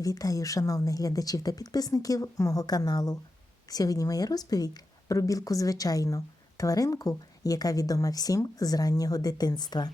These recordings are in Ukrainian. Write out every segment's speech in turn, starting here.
Вітаю шановних глядачів та підписників мого каналу. Сьогодні моя розповідь про білку звичайну, тваринку, яка відома всім з раннього дитинства.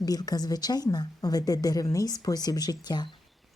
Білка звичайна веде деревний спосіб життя.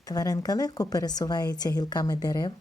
Тваринка легко пересувається гілками дерев,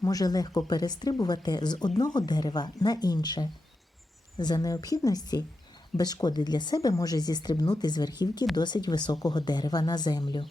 може легко перестрибувати з одного дерева на інше. За необхідності без шкоди для себе може зістрибнути з верхівки досить високого дерева на землю.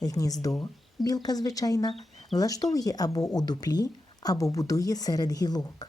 Гніздо, білка звичайна, влаштовує або у дуплі, або будує серед гілок.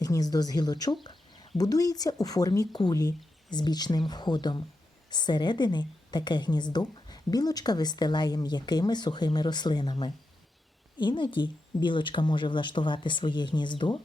Гніздо з гілочок будується у формі кулі з бічним входом. Зсередини таке гніздо білочка вистилає м'якими сухими рослинами. Іноді білочка може влаштувати своє гніздо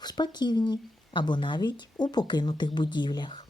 в спаківні або навіть у покинутих будівлях.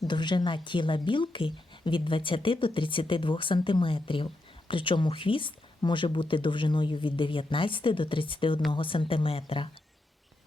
Довжина тіла білки від 20 до 32 см, причому хвіст може бути довжиною від 19 до 31 см.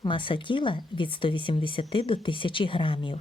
Маса тіла від 180 до 1000 грамів.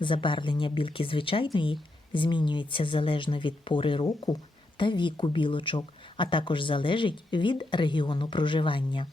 Забарвлення білки звичайної змінюється залежно від пори року та віку білочок, а також залежить від регіону проживання.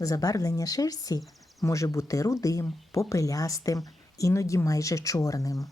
Забарвлення шерсті може бути рудим, попелястим, іноді майже чорним.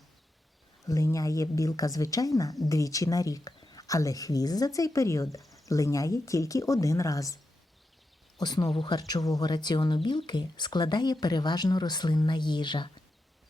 Линяє білка звичайна двічі на рік, але хвіст за цей період линяє тільки один раз. Основу харчового раціону білки складає переважно рослинна їжа.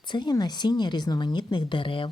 Це є насіння різноманітних дерев,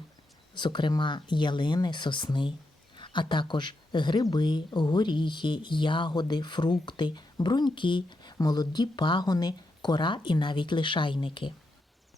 зокрема ялини, сосни, а також гриби, горіхи, ягоди, фрукти, бруньки, молоді пагони, кора і навіть лишайники.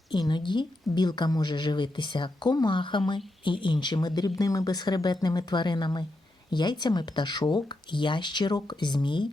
Іноді білка може живитися комахами і іншими дрібними безхребетними тваринами, яйцями пташок, ящірок, змій,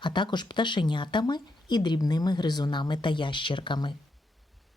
а також пташенятами і дрібними гризунами та ящірками.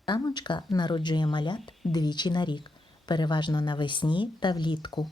Самочка народжує малят двічі на рік, переважно навесні та влітку.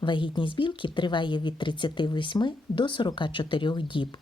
Вагітність білки триває від 38 до 44 діб.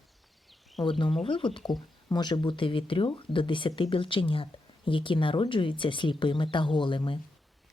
В одному виводку може бути від 3 до 10 білченят, які народжуються сліпими та голими.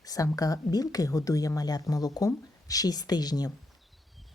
Самка білки годує малят молоком 6 тижнів.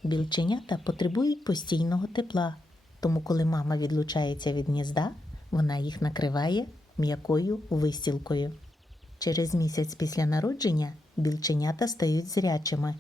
Білченята потребують постійного тепла, тому коли мама відлучається від гнізда, вона їх накриває м'якою вистілкою. Через місяць після народження білченята стають зрячими.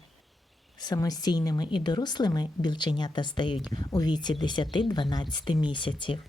Самостійними і дорослими білченята стають у віці 10-12 місяців.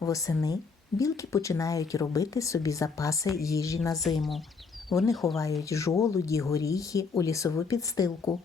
Восени білки починають робити собі запаси їжі на зиму. Вони ховають жолуді, горіхи у лісову підстилку.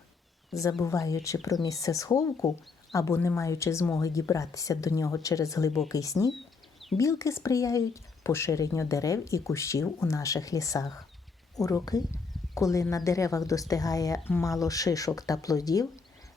Забуваючи про місце сховку або не маючи змоги дібратися до нього через глибокий сніг, білки сприяють поширенню дерев і кущів у наших лісах. У роки, коли на деревах достигає мало шишок та плодів,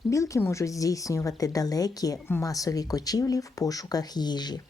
білки можуть здійснювати далекі масові кочівлі в пошуках їжі.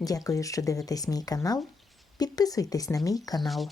Дякую, що дивитесь мій канал. Підписуйтесь на мій канал.